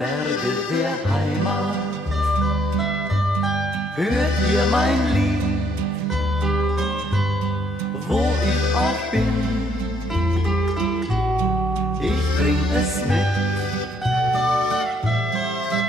Berge der Heimat. Hört ihr mein Lied, wo ich auch bin, ich bring es mit.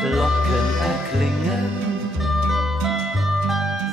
Glocken erklingen,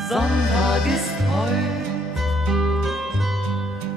Sonntag ist heut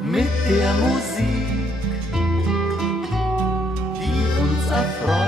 mit der Musik, die uns erfreut,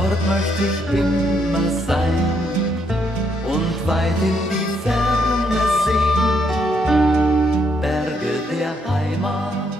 Dort möchte ich immer sein und weit in die Ferne sehen, Berge der Heimat,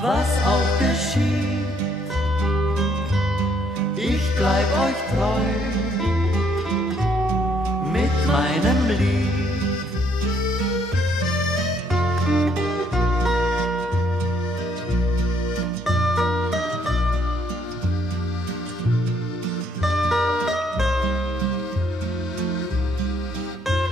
was auch geschieht ich bleib euch treu mit meinem Lied.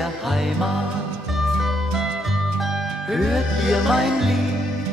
Der Heimat. Hört ihr mein Lied,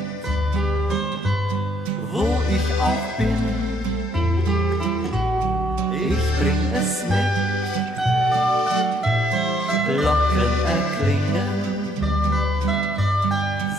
wo ich auch bin? Ich bring es mit, Glocken erklingen.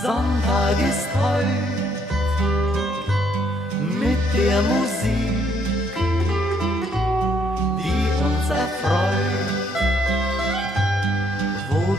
Sonntag ist heut mit der Musik,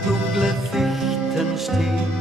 dunkle Fichten stehen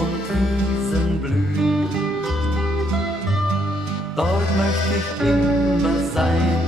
und Wiesen blühen. Dort möchte ich immer sein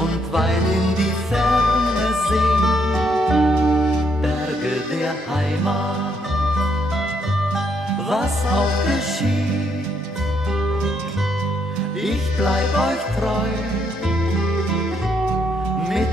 und weit in die Ferne sehen, Berge der Heimat, was auch geschieht. Ich bleib euch treu mit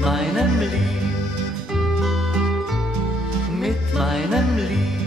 meinem Lied, mit meinem Lied.